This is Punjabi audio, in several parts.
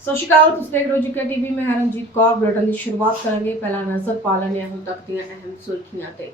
ਸਤਿ ਸ਼੍ਰੀ ਅਕਾਲ, ਤੁਸੀਂ ਦੇਖ ਰਹੇ ਹੋ ਜੀਕੇ ਟੀਵੀ। ਮੈਂ ਹਾਂ ਰਣਜੀਤ ਕੌਰ, ਬੁਲੇਟਿਨ ਦੀ ਸ਼ੁਰੂਆਤ ਕਰਾਂਗੇ। ਪਹਿਲਾਂ ਨਜ਼ਰ ਪਾ ਲੈਂਦੇ ਹਾਂ ਹੁਣ ਤੱਕ ਦੀਆਂ ਅਹਿਮ ਸੁਰਖੀਆਂ ਤੇ।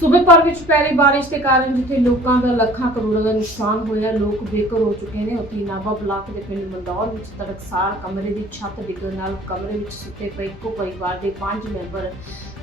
ਸੂਬੇ ਭਰ ਵਿੱਚ ਪੈ ਰਹੀ ਬਾਰਿਸ਼ ਦੇ ਕਾਰਨ ਜਿੱਥੇ ਲੋਕਾਂ ਦਾ ਲੱਖਾਂ ਕਰੋੜਾਂ ਦਾ ਨੁਕਸਾਨ ਹੋਇਆ, ਲੋਕ ਬੇਘਰ ਹੋ ਚੁੱਕੇ ਨੇ। ਉੱਥੇ ਨਾਭਾ ਬਲਾਕ ਦੇ ਪਿੰਡ ਮੰਦੌਰ ਵਿੱਚ ਤੜਕਸਾਰ ਕਮਰੇ ਦੀ ਛੱਤ ਡਿੱਗਣ ਨਾਲ ਕਮਰੇ ਵਿੱਚ ਸੁੱਤੇ ਪਏ ਇੱਕੋ ਪਰਿਵਾਰ ਦੇ ਪੰਜ ਮੈਂਬਰ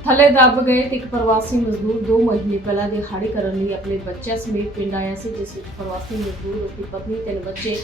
ਥੱਲੇ ਦੱਬ ਗਏ ਤੇ ਇੱਕ ਪ੍ਰਵਾਸੀ ਮਜ਼ਦੂਰ ਦੋ ਮਹੀਨੇ ਪਹਿਲਾਂ ਦਿਹਾੜੀ ਕਰਨ ਲਈ ਆਪਣੇ ਬੱਚਿਆਂ ਸਮੇਤ ਪਿੰਡ ਆਇਆ ਸੀ, ਜਿਸ ਵਿੱਚ ਪ੍ਰਵਾਸੀ ਮਜ਼ਦੂਰ ਉਸਦੀ ਪਤਨੀ ਤੇ ਬੱਚੇ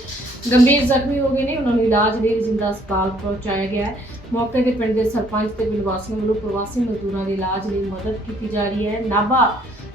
ਗੰਭੀਰ ਜ਼ਖਮੀ ਹੋ ਗਏ ਨੇ। ਉਹਨਾਂ ਨੂੰ ਇਲਾਜ ਲਈ ਜ਼ਿੰਦਾ ਹਸਪਤਾਲ ਪਹੁੰਚਾਇਆ ਗਿਆ ਹੈ। ਮੌਕੇ ਤੇ ਪਿੰਡ ਦੇ ਸਰਪੰਚ ਤੇ ਪਿੰਡ ਵਾਸੀਆਂ ਵੱਲੋਂ ਪ੍ਰਵਾਸੀ ਮਜ਼ਦੂਰਾਂ ਦੇ ਇਲਾਜ ਲਈ ਮਦਦ ਕੀਤੀ ਜਾ ਰਹੀ ਹੈ। ਨਾਭਾ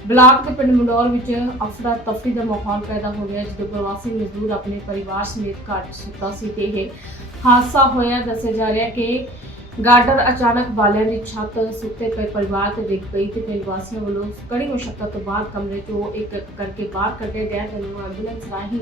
ਬਲਾਕ ਦੇ ਪਿੰਡ ਮੰਡੌਰ ਵਿੱਚ ਅਫਰਾ ਤਫਰੀ ਦਾ ਮਾਹੌਲ ਪੈਦਾ ਹੋ ਗਿਆ, ਜਦੋਂ ਪ੍ਰਵਾਸੀ ਮਜ਼ਦੂਰ ਆਪਣੇ ਪਰਿਵਾਰ ਸਮੇਤ ਘਰ ਸੁੱਤਾ ਸੀ ਤੇ ਇਹ ਹਾਦਸਾ ਹੋਇਆ। ਦੱਸਿਆ ਜਾ ਰਿਹਾ ਕਿ ਗਾਰਡਰ ਅਚਾਨਕ ਬਾਲਿਆਂ ਦੀ ਛੱਤ ਸੁੱਤੇ ਪਏ ਪਰਿਵਾਰ ਤੇ ਡਿੱਗ ਪਈ ਤੇ ਪਿੰਡ ਵਾਸੀਆਂ ਵੱਲੋਂ ਕੜੀ ਮੁਸ਼ੱਕਤ ਤੋਂ ਬਾਅਦ ਕਮਰੇ ਤੋਂ ਇੱਕ ਇੱਕ ਕਰਕੇ ਬਾਹਰ ਕੱਢਿਆ ਗਿਆ ਤੇ ਉਹਨਾਂ ਨੂੰ ਐਂਬੂਲੈਂਸ ਰਾਹੀਂ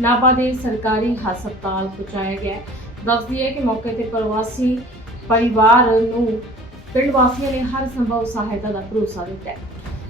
ਨਾਭਾ ਦੇ ਸਰਕਾਰੀ ਹਸਪਤਾਲ ਪਹੁੰਚਾਇਆ ਗਿਆ। ਦੱਸਦੀ ਹੈ ਕਿ ਮੌਕੇ ਤੇ ਪ੍ਰਵਾਸੀ ਪਰਿਵਾਰ ਨੂੰ ਪਿੰਡ ਵਾਸੀਆਂ ਨੇ ਹਰ ਸੰਭਵ ਸਹਾਇਤਾ ਦਾ ਭਰੋਸਾ ਦਿੱਤਾ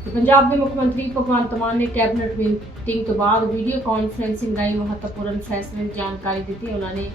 ਪੰਜਾਬ ਦੇ ਮੁੱਖ ਮੰਤਰੀ ਭਗਵੰਤ ਮਾਨ ਨੇ ਕੈਬਨਿਟ ਮੀਟਿੰਗ ਤੋਂ ਬਾਅਦ ਵੀਡੀਓ ਕਾਨਫਰੰਸਿੰਗ ਰਾਹੀਂ ਮਹੱਤਵਪੂਰਨ ਫੈਸਲੇ ਦੀ ਜਾਣਕਾਰੀ ਦਿੱਤੀ। ਉਹਨਾਂ ਨੇ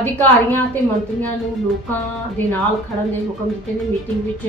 ਅਧਿਕਾਰੀਆਂ ਅਤੇ ਮੰਤਰੀਆਂ ਨੂੰ ਲੋਕਾਂ ਦੇ ਨਾਲ ਖੜਨ ਦੇ ਹੁਕਮ ਦਿੱਤੇ ਨੇ। ਮੀਟਿੰਗ ਵਿੱਚ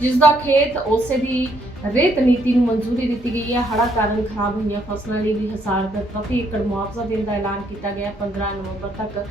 ਜਿਸ ਦਾ ਖੇਤ ਉਸੇ ਦੀ ਰੇਤ ਨੀਤੀ ਨੂੰ ਮਨਜ਼ੂਰੀ ਦਿੱਤੀ ਗਈ ਹੈ। ਹੜ੍ਹਾਂ ਕਾਰਨ ਖਰਾਬ ਹੋਈਆਂ ਫਸਲਾਂ ਲਈ ਵੀ ਹਜ਼ਾਰ ਰੁਪਏ ਪ੍ਰਤੀ ਏਕੜ ਮੁਆਵਜ਼ਾ ਦੇਣ ਦਾ ਐਲਾਨ ਕੀਤਾ ਗਿਆ ਹੈ। 15 ਨਵੰਬਰ ਤੱਕ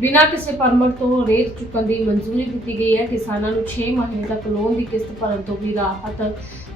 ਬਿਨਾਂ ਕਿਸੇ ਪਰਮਿਟ ਤੋਂ ਰੇਤ ਚੁੱਕਣ ਦੀ ਮਨਜ਼ੂਰੀ ਦਿੱਤੀ ਗਈ ਹੈ। ਕਿਸਾਨਾਂ ਨੂੰ 6 ਮਹੀਨੇ ਤੱਕ ਲੋਨ ਦੀ ਕਿਸ਼ਤ ਭਰਨ ਤੋਂ ਵੀ ਰਾਹਤ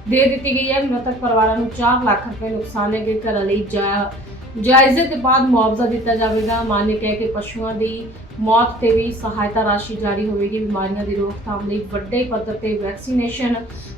ਦੇ ਦਿੱਤੀ ਗਈ ਹੈ, ਮ੍ਰਿਤਕ ਪਰਿਵਾਰਾਂ ਨੂੰ 4 ਲੱਖ ਰੁਪਏ ਨੁਕਸਾਨੇ ਗਏ ਘਰਾਂ ਲਈ ਜਾ ਜਾਇਜ਼ੇ ਦੇ ਬਾਅਦ ਮੁਆਵਜ਼ਾ ਦਿੱਤਾ ਜਾਵੇਗਾ। ਮਾਨ ਨੇ ਕਿਹਾ ਪਸ਼ੂਆਂ ਦੀ ਮੌਤ ਤੇ ਵੀ ਸਹਾਇਤਾ ਰਾਸ਼ੀ ਜਾਰੀ ਹੋਵੇਗੀ। ਬਿਮਾਰੀਆਂ ਦੀ ਰੋਕਥਾਮ ਲਈ ਵੱਡੇ ਪੱਧਰ ਤੇ ਵੈਕਸੀਨੇਸ਼ਨ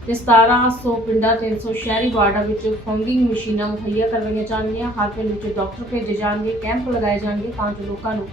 ਤੇ 1700 ਪਿੰਡਾਂ ਤੇ 300 ਸ਼ਹਿਰੀ ਵਾਰਡਾਂ ਵਿੱਚ ਫੰਗਿੰਗ ਮਸ਼ੀਨਾਂ ਮੁਹੱਈਆ ਕਰਵਾਈਆਂ ਜਾਣਗੀਆਂ। ਹਰ ਪਿੰਡ ਵਿੱਚ ਡਾਕਟਰ ਭੇਜੇ ਜਾਣਗੇ, ਕੈਂਪ ਲਗਾਏ ਜਾਣਗੇ ਤਾਂ ਜੋ ਲੋਕਾਂ ਨੂੰ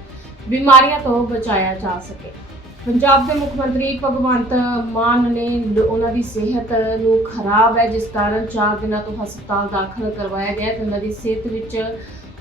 ਬਿਮਾਰੀਆਂ ਤੋਂ ਬਚਾਇਆ ਜਾ ਸਕੇ। ਪੰਜਾਬ ਦੇ ਮੁੱਖ ਮੰਤਰੀ ਭਗਵੰਤ ਮਾਨ ਨੇ ਉਹਨਾਂ ਦੀ ਸਿਹਤ ਨੂੰ ਖਰਾਬ ਹੈ, ਜਿਸ ਕਾਰਨ 4 ਦਿਨਾਂ ਤੋਂ ਹਸਪਤਾਲ ਦਾਖਲ ਕਰਵਾਇਆ ਗਿਆ ਤੇ ਉਹਨਾਂ ਦੀ ਸਿਹਤ ਵਿੱਚ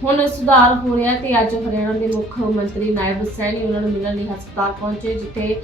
ਹੁਣ ਸੁਧਾਰ ਹੋ ਰਿਹਾ ਹੈ ਤੇ ਅੱਜ ਹਰਿਆਣਾ ਦੇ ਮੁੱਖ ਮੰਤਰੀ ਨਾਇਬ ਸੈਣੀ ਉਹਨਾਂ ਨੂੰ ਮਿਲਣ ਲਈ ਹਸਪਤਾਲ ਪਹੁੰਚੇ, ਜਿੱਥੇ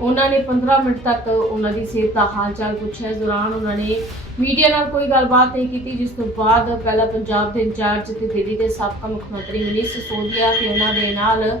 ਉਹਨਾਂ ਨੇ 15 ਮਿੰਟ ਤੱਕ ਉਹਨਾਂ ਦੀ ਸਿਹਤ ਦਾ ਹਾਲ ਚਾਲ ਪੁੱਛਿਆ। ਇਸ ਦੌਰਾਨ ਉਹਨਾਂ ਨੇ ਮੀਡੀਆ ਨਾਲ ਕੋਈ ਗੱਲਬਾਤ ਨਹੀਂ ਕੀਤੀ, ਜਿਸ ਤੋਂ ਬਾਅਦ ਪਹਿਲਾਂ ਪੰਜਾਬ ਦੇ ਇੰਚਾਰਜ ਤੇ ਦਿੱਲੀ ਦੇ ਸਾਬਕਾ ਮੁੱਖ ਮੰਤਰੀ ਮਨੀਸ਼ ਸਿਸੋਦੀਆ ਤੇ ਉਹਨਾਂ ਦੇ ਨਾਲ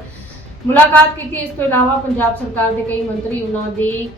ਮੁਲਾਕਾਤ ਕੀਤੀ। ਇਸ ਤੋਂ ਇਲਾਵਾ ਪੰਜਾਬ ਸਰਕਾਰ ਦੇ ਕਈ ਮੰਤਰੀ ਉਹਨਾਂ ਦੀ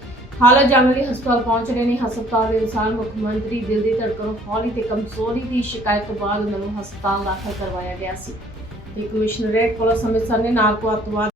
ਹਾਲਤ ਜਾਣਨ ਲਈ ਹਸਪਤਾਲ ਪਹੁੰਚ ਰਹੇ ਨੇ। ਹਸਪਤਾਲ ਦੇ ਅਨੁਸਾਰ ਮੁੱਖ ਮੰਤਰੀ ਦਿਲ ਦੀ ਧੜਕਣ ਹੌਲੀ ਤੇ ਕਮਜ਼ੋਰੀ ਦੀ ਸ਼ਿਕਾਇਤ ਤੋਂ ਬਾਅਦ ਉਹਨਾਂ ਨੂੰ ਹਸਪਤਾਲ ਦਾਖਲ ਕਰਵਾਇਆ ਗਿਆ ਸੀ। ਤੇ ਕਮਿਸ਼ਨਰੇਟ ਪੁਲਿਸ ਅੰਮ੍ਰਿਤਸਰ ਨੇ ਨਾਰਕੋ ਅੱਤਵਾਦ